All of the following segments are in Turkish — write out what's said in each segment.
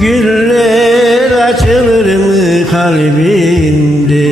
Güller açılır mı kalbinde?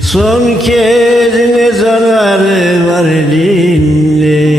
Son kez ne zararı var dinle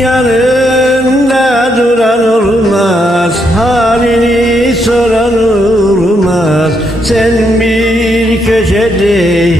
Yanında duran olmaz Halini soran olmaz. Sen bir köşede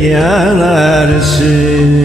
yanarsın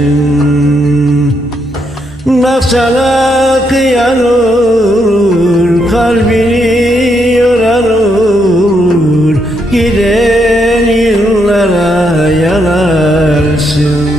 Baksana kıyan olur Kalbini yoran olur Giden yıllara yanarsın.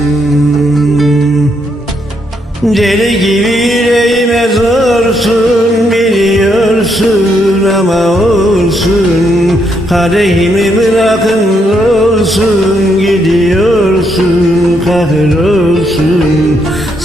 Deli gibi yüreğime zorsun biliyorsun ama olsun. Kadehimi bırakın olsun gidiyorsun kahrolsun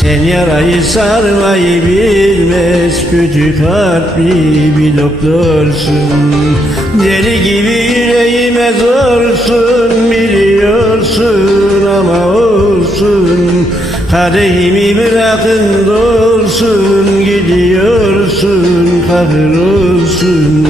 Sen yarayı sarmayı bilmez kötü kalpli bir doktorsun. Deli gibi yüreğime zorsun biliyorsun ama olsun. Kadehimi bırakın dolsun gidiyorsun kahrolsun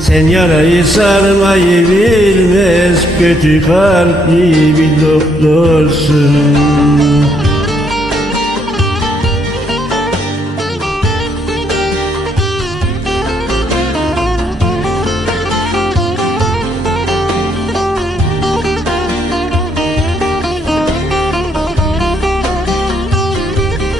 Sen yarayı sarmayı bilmez kötü kalpli bir doktorsun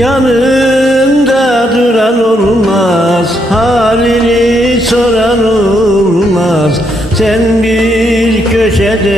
Yanında duran olmaz Halini soran olmaz. Sen bir köşede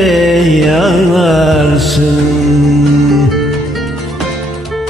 yanarsın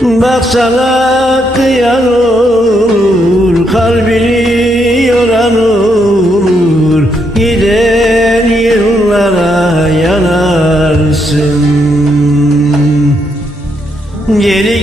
Baksana kıyan olur Kalbini yoran olur. Giden yıllara yanarsın. Geri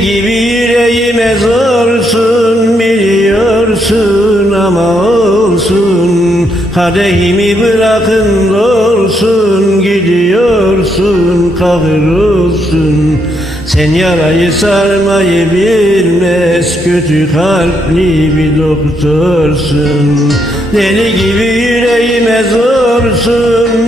zorsun biliyorsun ama olsun. Kadehimi bırakın dolsun gidiyorsun kahrolsun Sen yarayı sarmayı bilmez kötü kalpli bir doktorsun. Deli gibi yüreğime zorsun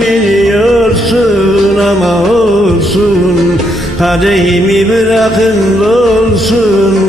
biliyorsun ama olsun. Kadehimi bırakın dolsun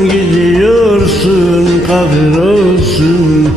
gidiyorsun kahrolsun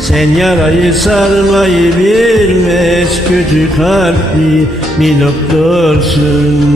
Sen yarayı sarmayı bilmez kötü kalpli bir doktorsun